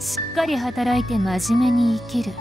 しっかり働いて真面目に生きる。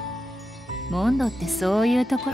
モンドってそういうとこ。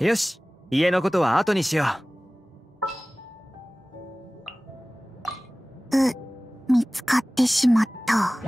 ろよし家のことは後にしよう。見つかってしまった。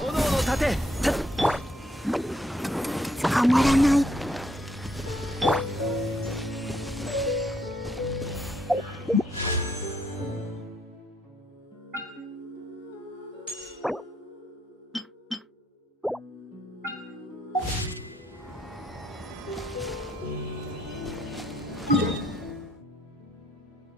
炎の盾。捕まらない。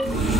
you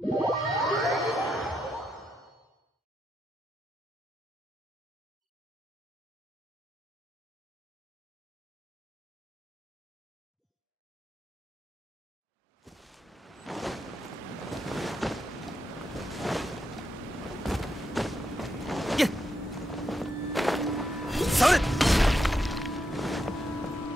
Whoa!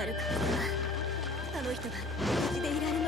遁走の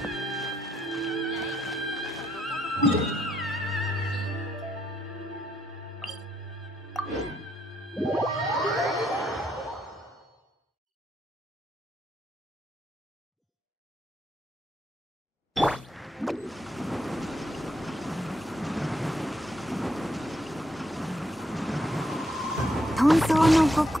極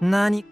何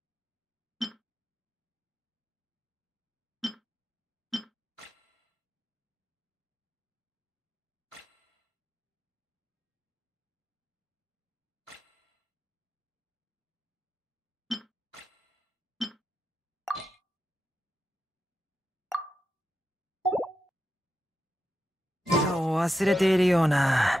を忘れているような。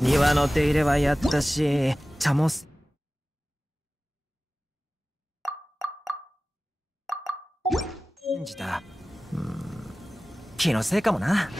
庭の手入れはやったし茶もす。信じたうん。気のせいかもな。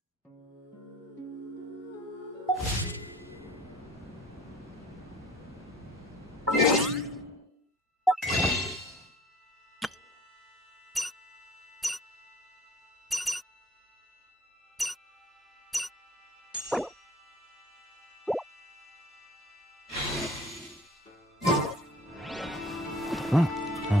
嗯嗯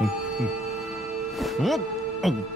嗯嗯嗯嗯。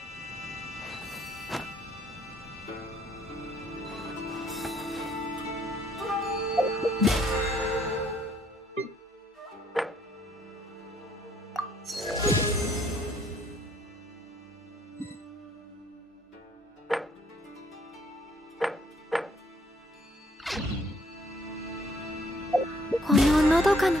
こののどかな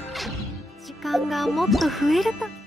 時間がもっと増えると。